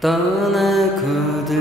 떠나거든.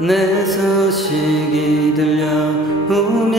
내 소식이 들려오면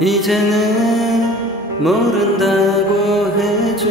이제는 모른다고 해줘.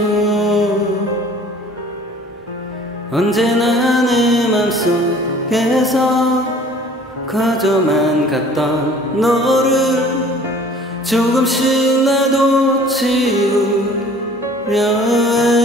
언제나 내 맘속에서 커져만 갔던 너를 조금씩 나도 지우려 해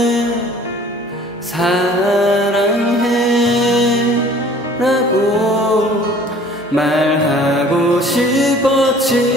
사랑해라고 말하고 싶었지만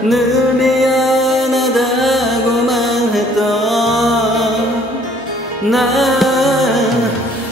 늘 미안하다고만 했던 난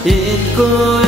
잊고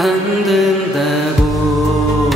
안 된다고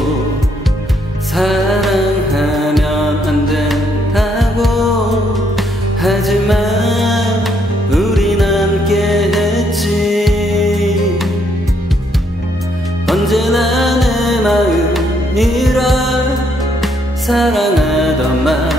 사랑하면 안 된다고 하지만 우린 함께 했지. 언제나 내 마음이라 사랑하던 마